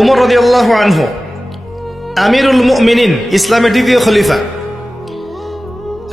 উমর রদি আল্লাহ আনহু, আমিরুল মিনিন ইসলামের দ্বিতীয় খলিফা।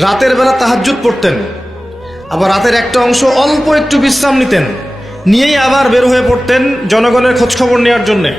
রাতের বেলা তাহাজ্জুদ পড়তেন, আবার রাতের একটা অংশ অল্প একটু বিশ্রাম নিতেন, নিয়েই আবার বের হয়ে পড়তেন জনগণের খোঁজখবর নেওয়ার জন্যে।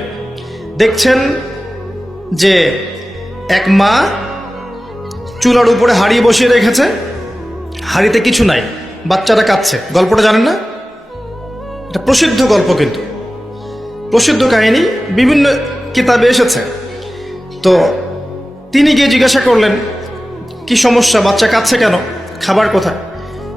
দেখছেন যে এক মা চুলার উপরে হাড়ি বসিয়ে রেখেছে, হাড়িতে কিছু নাই বাচ্চাটা কাঁদছে। গল্পটা জানেন না? এটা প্রসিদ্ধ গল্প কিন্তু। প্রসিদ্ধ কাহিনী বিভিন্ন কিতাবে এসেছে। তো তিনি গিয়ে জিজ্ঞাসা করলেন, কি সমস্যা? বাচ্চা কাঁদছে কেন? খাবার কোথায়?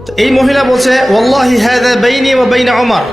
তো এই মহিলা বলছে, ওয়াল্লাহি হাদা বাইনি ওয়া বাইনা ওমর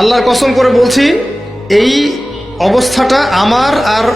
আল্লাহর কসম করে বলছি, এই অবস্থাটা আমার আর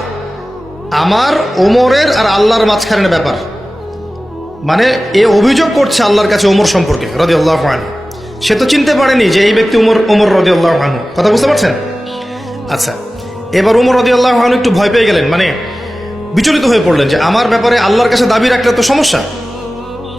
আমার ওমরের আর আল্লাহর মাঝখানের ব্যাপার। মানে এ অভিযোগ করছে আল্লাহর কাছে ওমর সম্পর্কে রদি আল্লাহ সে তো চিনতে পারেনি যে এই ব্যক্তি উমর ওমর রদি আল্লাহ কথা বুঝতে পারছেন? আচ্ছা এবার উমর রদি আল্লাহ একটু ভয় পেয়ে গেলেন মানে বিচলিত হয়ে পড়লেন যে, আমার ব্যাপারে আল্লাহর কাছে দাবি রাখলে তো সমস্যা।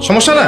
সমস্যা না?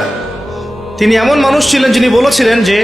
তিনি এমন মানুষ ছিলেন যিনি বলেছিলেন যে,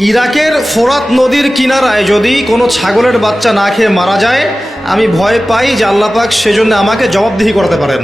ইরাকের ফোরাত নদীর কিনারায় যদি কোনো ছাগলের বাচ্চা না খেয়ে মারা যায়, আমি ভয় পাই যে আল্লাপাক সেজন্য আমাকে জবাবদিহি করাতে পারেন।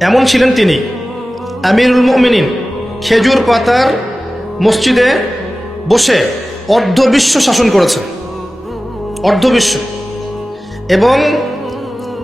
এমন ছিলেন তিনি। আমিরুল মুমিনিন খেজুর পাতার মসজিদে বসে অর্ধবিশ্ব শাসন করেছেন। অর্ধবিশ্ব। এবং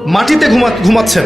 মাটিতে ঘুমা ঘুমাচ্ছেন।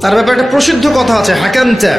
তার ব্যাপারে একটা প্রসিদ্ধ কথা আছে, হাকামতা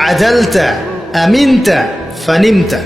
আদালতা আমিনতা, ফানিমতা।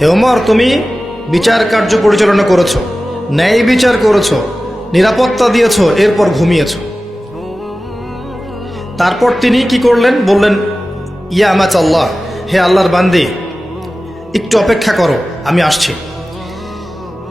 হে ওমর, তুমি বিচার কার্য পরিচালনা করেছ, ন্যায় বিচার করেছ, নিরাপত্তা দিয়েছ, এরপর ঘুমিয়েছ। তারপর তিনি কি করলেন? বললেন, ইয়া আমাচ আল্লাহ হে আল্লাহর বান্দি, একটু অপেক্ষা করো, আমি আসছি।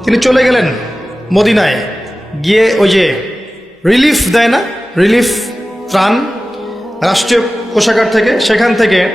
তিনি চলে গেলেন। মদিনায় গিয়ে ওই যে রিলিফ দেয় না? রিলিফ ত্রাণ রাষ্ট্রীয় কোষাগার থেকে, সেখান থেকে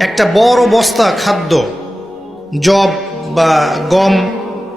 একটা বড় বস্তা খাদ্য, জব বা গম,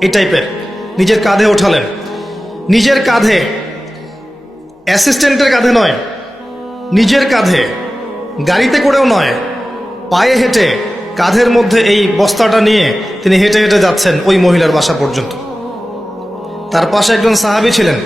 এই টাইপের নিজের কাঁধে ওঠালেন। নিজের কাঁধে অ্যাসিস্ট্যান্টের কাঁধে নয়, নিজের কাঁধে, গাড়িতে করেও নয়, পায়ে হেঁটে কাঁধের মধ্যে এই বস্তাটা নিয়ে তিনি হেঁটে হেঁটে যাচ্ছেন ওই মহিলার বাসা পর্যন্ত। তার পাশে একজন সাহাবি ছিলেন।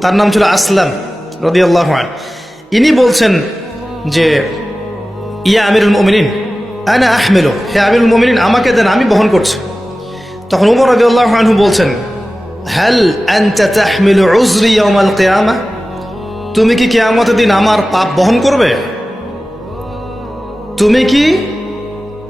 তার নাম ছিল আসলাম রদি আল্লাহ ইনি বলছেন যে, ইয়া আমিরুল মমিনিন, আনা আহমেলো। হে আমিরুল মমিনিন, আমাকে দেন, আমি বহন করছি। তখন উমর রদি আল্লাহ বলছেন হ্যাল ইয়াউমাল কিয়ামা? তুমি কি কেয়ামতের দিন আমার পাপ বহন করবে? তুমি কি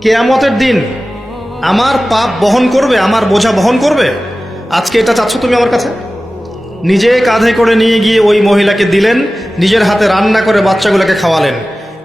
কেয়ামতের দিন আমার পাপ বহন করবে, আমার বোঝা বহন করবে? আজকে এটা চাচ্ছ তুমি আমার কাছে? নিজে কাঁধে করে নিয়ে গিয়ে ওই মহিলাকে দিলেন, নিজের হাতে রান্না করে বাচ্চাগুলোকে খাওয়ালেন।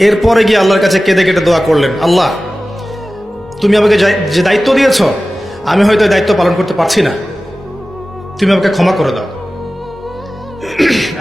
এরপরে গিয়ে আল্লাহর কাছে কেঁদে কেটে দোয়া করলেন, আল্লাহ, তুমি আমাকে যে দায়িত্ব দিয়েছ, আমি হয়তো দায়িত্ব পালন করতে পারছি না। তুমি আমাকে ক্ষমা করে দাও।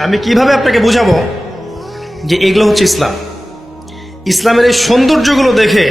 আমি কীভাবে আপনাকে বুঝাবো যে এগুলো হচ্ছে ইসলাম? ইসলামের এই সৌন্দর্যগুলো দেখে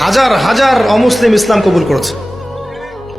হাজার হাজার অমুসলিম ইসলাম কবুল করেছে।